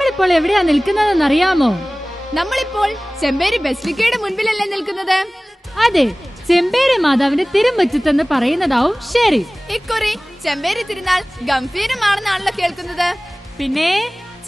നമ്മളിപ്പോൾ എവിടെയാ നിൽക്കുന്നതെന്ന് അറിയാമോ നമ്മളിപ്പോൾ ചെമ്പേരി ബസ്ലിക്കയുടെ മുൻപിലല്ലേ നിൽക്കുന്നത്? അതെ ചെമ്പേരി മാതാവിന്റെ തിരുമുറ്റത്തെന്ന് പറയുന്നതാവും ശരി. ഇക്കുറി ചെമ്പേരി തിരുനാൾ ഗംഭീരമാണെന്നാണല്ലോ കേൾക്കുന്നത്. പിന്നെ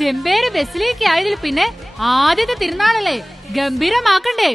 ചെമ്പേരി ബസ്ലിക്ക ആയതിൽ പിന്നെ ആദ്യത്തെ തിരുനാളല്ലേ ഗംഭീരമാക്കണ്ടേ?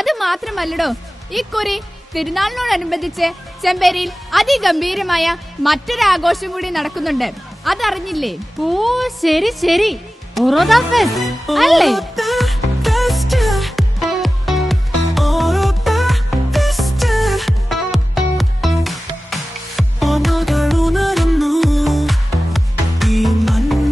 അത് മാത്രമല്ലടോ ഇക്കുറി തിരുനാളിനോടനുബന്ധിച്ച് ചെമ്പേരിയിൽ അതിഗംഭീരമായ മറ്റൊരു ആഘോഷം കൂടി നടക്കുന്നുണ്ട്. അതറിഞ്ഞില്ലേ? ഓ ശരി ശരി. ഒറോദ ഫെസ്റ്റ് അല്ലേ?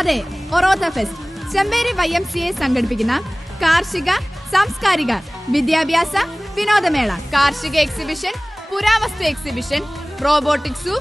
അതെ Orotha fest Chemperi Y M C A സംഘടിപ്പിക്കുന്ന കാർഷിക സാംസ്കാരിക വിദ്യാഭ്യാസ വിനോദമേള കാർഷിക എക്സിബിഷൻ പുരാവസ്തു exhibition robotic zoo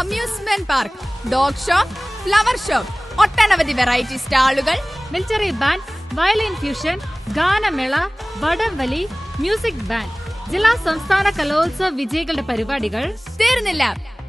amusement park dog shop flower shop ഒട്ടനവധി വെറൈറ്റി സ്റ്റാളുകൾ മിലിറ്ററി ബാൻഡ് വയലിൻ ഫ്യൂഷൻ ഗാനമേള വടംവലി മ്യൂസിക് ബാൻഡ് ജില്ലാ സംസ്ഥാന കലോത്സവ വിജയികളുടെ പരിപാടികൾ തീർന്നില്ല.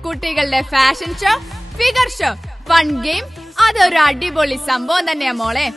കുട്ടികളുടെ fashion show figure show fun game അതൊരു അടിപൊളി സംഭവം തന്നെയാ മോളെ.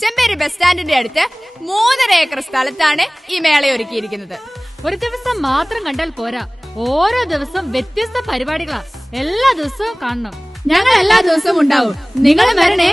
ചെമ്പേരി ബസ് സ്റ്റാൻഡിന്റെ അടുത്ത് മൂന്നര ഏക്കർ സ്ഥലത്താണ് ഈ മേള ഒരുക്കിയിരിക്കുന്നത്. ഒരു ദിവസം മാത്രം കണ്ടാൽ പോരാ. ഓരോ ദിവസം വ്യത്യസ്ത പരിപാടികളാ. എല്ലാ ദിവസവും കാണണം. ഞങ്ങൾ എല്ലാ ദിവസവും ഉണ്ടാവും. നിങ്ങൾ വരണേ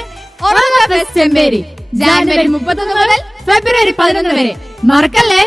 ഫെസ്റ്റ് ചെമ്പേരി ജാനുവരി മുപ്പത്തൊന്ന് മുതൽ ഫെബ്രുവരി പതിനൊന്ന് വരെ. മറക്കല്ലേ?